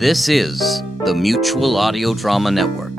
This is the Mutual Audio Drama Network.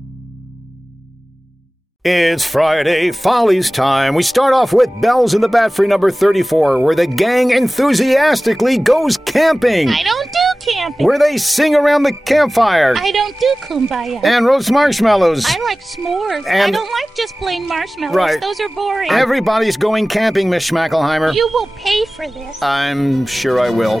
It's Friday Follies time. We start off with Bells in the Bat Free number 34, where the gang enthusiastically goes camping, I don't do camping. where they sing around the campfire I don't do kumbaya. and roast marshmallows. I like s'mores. I don't like just plain marshmallows. Right. Those are boring. Everybody's going camping, Miss Schmackelheimer. you will pay for this. I'm sure I will.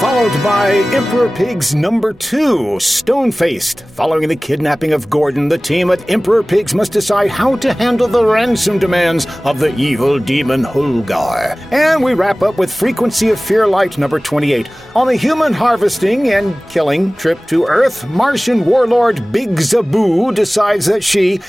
Followed by Emperor Pigs number two, Stone Faced. Following the kidnapping of Gordon, the team at Emperor Pigs must decide how to handle the ransom demands of the evil demon Hulgar. And we wrap up with Frequency of Fear Light number 28. On a human harvesting and killing trip to Earth, Martian warlord Big Zaboo decides that she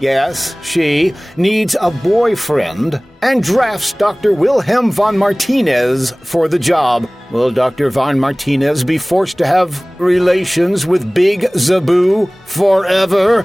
Yes, she needs a boyfriend and drafts Dr. Wilhelm von Martinez for the job. Will Dr. von Martinez be forced to have relations with Big Zaboo forever?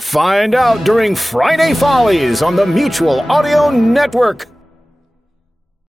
Find out during Friday Follies on the Mutual Audio Network.